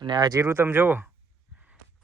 અને આ જીરું તમે જુઓ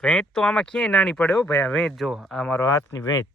વેંચ તો આમાં ક્યાંય નાની પડે હો ભાઈ આ વેંચ જુઓ આ મારો હાથની વેંચ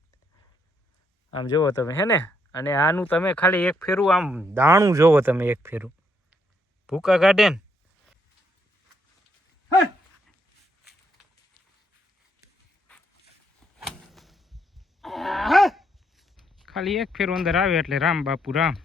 આમ જુઓ તમે હે ને? અને આનું તમે ખાલી એક ફેરું આમ દાણું જુઓ તમે એક ફેરું. ભૂકા કાઢે ને. ખાલી એક ફેરો અંદર આવે એટલે રામ બાપુ રામ.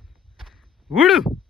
ઉડ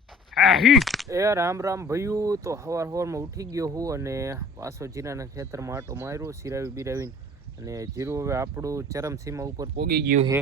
એ રામ રામ ભયું, તો હવાર હવારમાં ઉઠી ગયો હું અને પાછો જીરાના ખેતરમાં આટો માર્યો સિરાવી બિરાવીને. અને જીરું હવે આપણું ચરમસીમા ઉપર પોગી ગયું છે.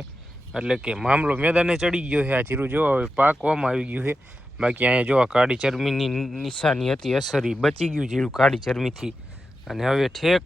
એટલે કે મામલો મેદાને ચડી ગયો છે. આ જીરું જોવા હવે પાકવામાં આવી ગયું છે. બાકી અહીંયા જોવા કાળી ચરમીની નિશાની હતી, અસરી બચી ગયું જીરું કાળી ચરમીથી. અને હવે ઠેક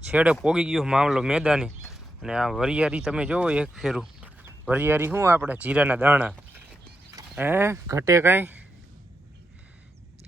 છેડે પોગી ગયો મામલો મેદાને. અને આ વરિયારી તમે જોવો એક ફેરું. વરિયારી શું આપણા જીરાના દાણા? હે? ઘટે કાંઈ?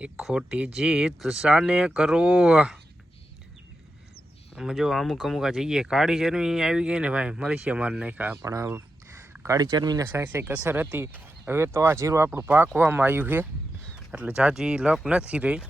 એક ખોટી જીત સાને કરો? જો અમુક અમુક આ જઈએ કાળી ચરમી આવી ગઈ ને ભાઈ મલેશિયા મારી નાખ્યા. પણ કાળી ચરમીને સાઈ સાઈ કસર હતી. હવે તો આ જીરું આપણું પાકવામાં આવ્યું છે. એટલે જાજી લપ નથી રહી.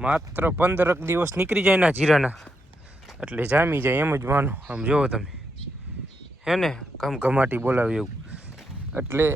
માત્ર પંદરક દિવસ નીકળી જાય ના જીરાના. એટલે જામી જાય એમ જ માનો. આમ જુઓ તમે. હે ને? ઘમઘમાટી બોલાવી એવું. એટલે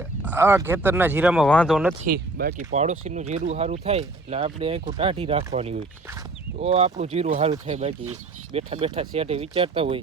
આ ખેતરના જીરામાં વાંધો નથી. બાકી પાડોશીનું જીરું સારું થાય એટલે આપણે આખું ટાઢી રાખવાની હોય. તો આપણું જીરું સારું થાય બાકી બેઠા બેઠા શેઠે વિચારતા હોય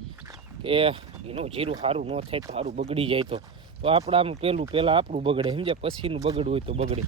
કે એનું જીરું સારું ન થાય તો સારું બગડી જાય તો. તો આપણે આમ પહેલું પહેલાં આપણું બગડે સમજ્યા? પછીનું બગડ હોય તો બગડે.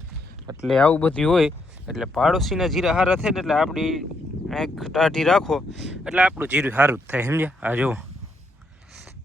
એટલે આવું બધું હોય એટલે પાડોશીના જીરા સારા થાય ને એટલે આપણી આંખ ટાઢી રાખો એટલે આપણું જીરું સારું જ થાય સમજ્યા? આ જુઓ.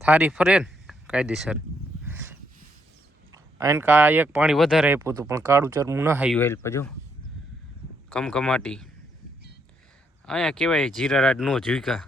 થારી ફરે ને કાયદેસર. આને કા એક પાણી વધારે આપ્યું હતું, પણ કાળું ચરમું નહાયું હાયું હેલ પજો કમકમાટી. અહીંયા કહેવાય જીરા રાજ નો ઝુકા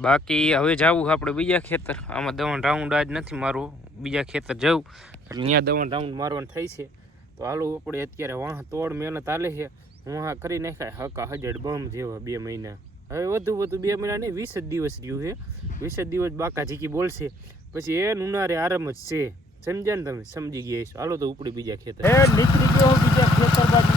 બાકી હવે જવું આપણે બીજા ખેતર. આમાં દવણ રાઉન્ડ આજ નથી મારવો. બીજા ખેતર જવું. એટલે ત્યાં દવણ રાઉન્ડ મારવાનું થાય છે. તો હાલો આપણે અત્યારે વાહ તોડ મહેનત હાલે છે. વાહ કરી નાખાય હકા હજડ બમ જેવા બે મહિના. હવે વધુ વધુ બે મહિના નહીં, વીસ જ દિવસ રહ્યું છે. વીસ જ દિવસ બાકા ઝીકી બોલશે. પછી એ ઉનાળે આરામ જ છે. સમજ્યા ને તમે? સમજી ગયા છો હાલો તો ઉપડી બીજા ખેતર. એ નીકળી ગયો બીજા ખેતર બાજુ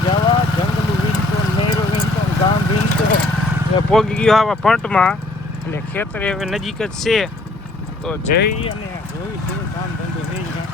જવા. જંગલું વીણતો નેરો વીણતો ગામ વીણતો એ પોગી ગયો આવા ફંટમાં અને ખેતર હવે નજીક જ છે. તો જઈ અને જોઈ શું કામ ધંધો થઈ જાય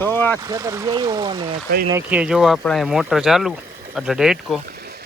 તો આ ખેતર ગયો અને કરી નાખીએ? જો આપણે મોટર ચાલુ. એટલે ડેટકો.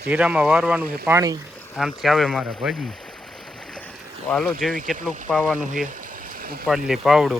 જીરામાં વારવાનું છે પાણી. આમથી આવે મારા ભજી. હાલો, જેવી કેટલુંક પાવાનું છે, ઉપાડી લે, પાવડો.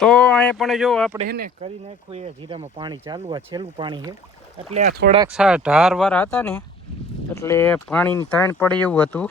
તો અહીંયા પણ જો આપણે હે કરી નાખ્યું એ જીરામાં પાણી ચાલુ, આ છેલ્લું પાણી છે. એટલે આ થોડાક સા ઢારવાળા હતા ને, એટલે પાણીની તાણ પડે એવું હતું.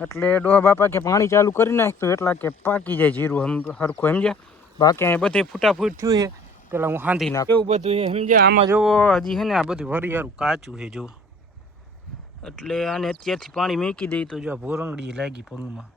એટલે ડોહા બાપા કે પાણી ચાલુ કરી નાખતું એટલા કે પાકી જાય જીરું હમ, હરખું, સમજ્યા? બાકી અહીંયા બધે ફૂટાફૂટ થયું છે. પેલા હું હાંધી નાખ. એવું બધું છે. સમજ્યા? આમાં જોવો, હજી છે ને આ બધું વરિયારું કાચું છે જો એટલે આને અત્યારથી પાણી મેકી દઈ તો જો આ ભોરંગડી લાગી પગમાં.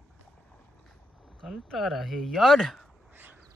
કંટારા હે યાર.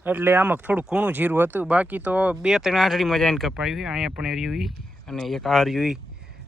એટલે આમાં થોડું ઘણું જીરું હતું. બાકી તો બે, ત્રણ આઠડીમાં જઈને કપાયું અહીંયા પણ રહ્યું અને એક આ રહ્યું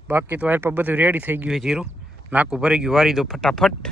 બાકી તો આ પર બધું રેડી થઈ ગયું છે જીરું. નાકું ભરી ગયું, વારી દો ફટાફટ.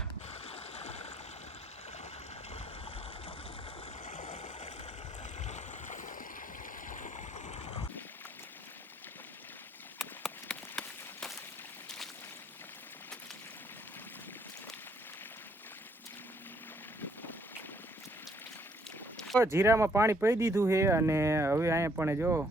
જીરામાં પાણી પી દીધું છે અને હવે અહીંયા પણ જો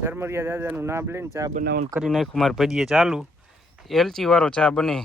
ચરમરિયા દાદાનું નામ લઈને ચા બનાવવાનું કરી નાખ્યું. મારે ભજીએ ચાલુ. એલચી વાળો ચા બને.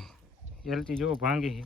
એલચી જો ભાંગે છે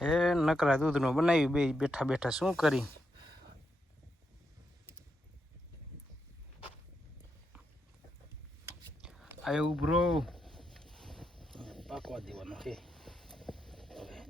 એ નકરા દૂધનો બનાવી બે બેઠા બેઠા શું કરી? આયો બ્રો પાકવા દેવાનો છે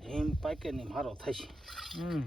જેમ પાકે ને મારો થશે. હમ.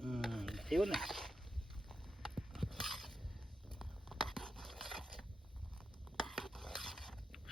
હમ એવું ને.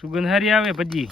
સુગંધ હારી આવે ભજી.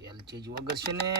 એલચીજ વગર છે ને.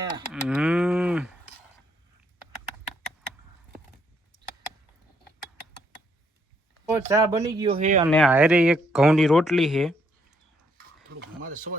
ચા બની ગયો છે અને હારે એક ઘઉંની રોટલી છે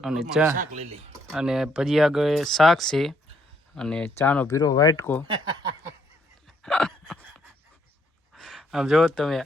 અને ચા. શાક લઈ લઈ અને પછી આગળ શાક છે. અને ચાનો ભીરો વાટકો. આમ જો તમે.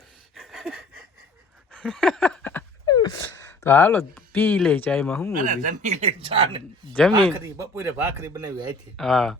તો હાલો પી લે ચાયમાં શું હું જમી બપોરે ભાખરી બનાવી હાથે. હા.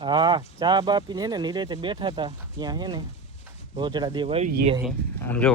હા ચા બાપીને હે ને નિરેતે બેઠા હતા ત્યાં હે ને રોજડા દેવ આવી ગયા હે. આમ જો.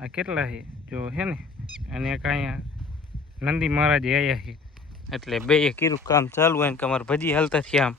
આ કેટલા હે? જો હે ને અને અહીંયા નંદી મહારાજ આવ્યા છે. એટલે બે એ કીરું કામ ચાલુ હોય ને કે અમારે ભજી હાલતા થયા આમ.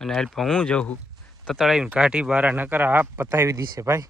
અને હાલ પણ હું જઉં તતડાવીને કાઢી બારા નકર આપ પતાવી દીશે ભાઈ.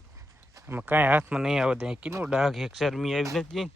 આમાં કાંઈ હાથમાં નહીં આવે ત્યાં કીનો ડાઘ એક ચરમી આવી નથી જઈને.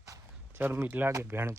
ચરમી જ લાગે ભેણ.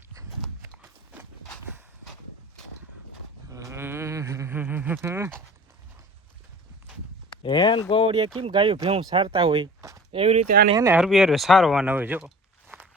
હેન ગોવડિયા કેમ ગાયું ભેવું સારતા હોય? એવી રીતે આને હે ને હરવી હરવે સારવાના હોય જો.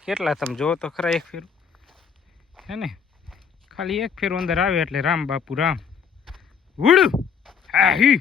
કેટલા તમે જોવો તો ખરા એક ફેરું. હે ને? ખાલી એક ફેર અંદર આવે એટલે રામ બાપુ રામ. ઉડ! હા હી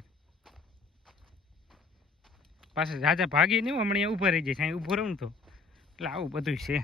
પાછા જાજા ભાગી નહીં હમણાં ઊભા રહી જાય અહીં ઊભો રહું ને તો. એટલે આવું બધું છે.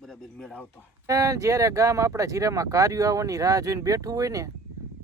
બરાબર મેળ આવતો. જ્યારે ગામ આપણા જીરામાં કાર્યો આવવાની રાહ જોઈને બેઠું હોય ને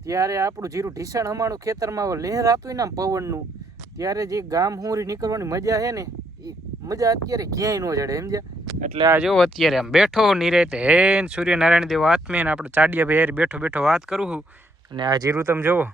ત્યારે આપણું જીરું ઢીસણ હમાણું ખેતરમાં લહેરાતું ને પવનનું. ત્યારે જે ગામ હુંરી નીકળવાની મજા છે ને, એ મજા અત્યારે ક્યાંય ન જડે, સમજ્યા? એટલે આ જો અત્યારે આમ બેઠો નિરેત હેન સૂર્યનારાયણ દેવ આત્મે ને આપણે ચાડિયા ભાઈ બેઠો બેઠો વાત કરું છું. અને આ જીરું તમે જુઓ.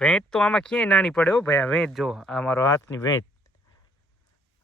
વેંચ તો આમાં ક્યાંય નાની પડે હો ભાઈ, આ વેંચ જો આ મારો હાથની વેંચ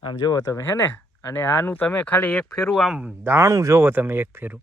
આમ જુઓ તમે, હે ને? અને આનું તમે ખાલી એક ફેરું આમ દાણું જુઓ તમે, એક ફેરું.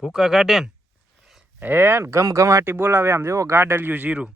ભૂકા કાઢે ને. એ ગમઘમાટી બોલાવે આમ, જેવો, ગાડલિયું જીરું.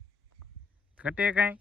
ઘટે કાંઈ?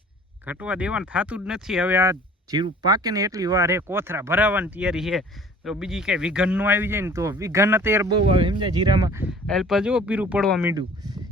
ઘટવા દેવાનું થતું જ નથી. હવે આ જીરું પાકે ને એટલી વાર હે, કોથરા ભરાવાની તૈયારી છે તો બીજી કાંઈ વિઘનનું આવી જાય ને તો વિઘન અત્યારે બહુ આવે. સમજે જીરામાં? અલ્પા જુઓ, પીરું પડવા માંડ્યું.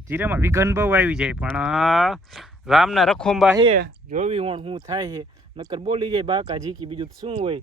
જીરામાં વિઘન બહુ આવી જાય, પણ રામના રખોંબા હે જોવી વણ શું થાય છે નકર બોલી જાય, બાકા જીકી બીજું શું હોય?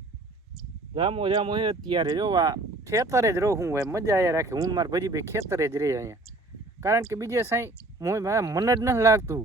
જામો જામો હે અત્યારે. જો આ ખેતરે જ રહું હોય મજા આવ્યા રાખે. હું મારા ભજી ભાઈ ખેતરે જ રહે અહીંયા. કારણ કે બીજે સાંઈ મન જ નથી લાગતું.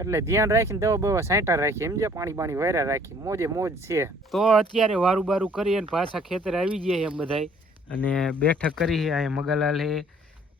એટલે ધ્યાન રાખીને દવા બવા સાંટા રાખી સમજે પાણી પાણી વાયરા રાખી મોજે મોજ છે. તો અત્યારે વારું બારું કરી અને પાછા ખેતરે આવી ગયા એમ બધાય. અને બેઠક કરી અહીંયા મગલાલ હે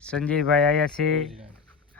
સંજયભાઈ આવ્યા છે.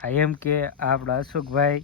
આ એમ કે આપણા અશોકભાઈ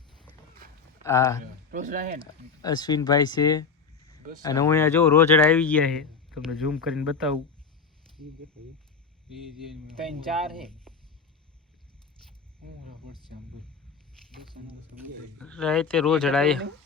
આ અશ્વિનભાઈ છે. અને હું અહીંયા જોઉં રોજડા આવી ગયા છે. તમને ઝૂમ કરીને બતાવું. ત્રણ ચાર હે રાતે રોજ આવ્યા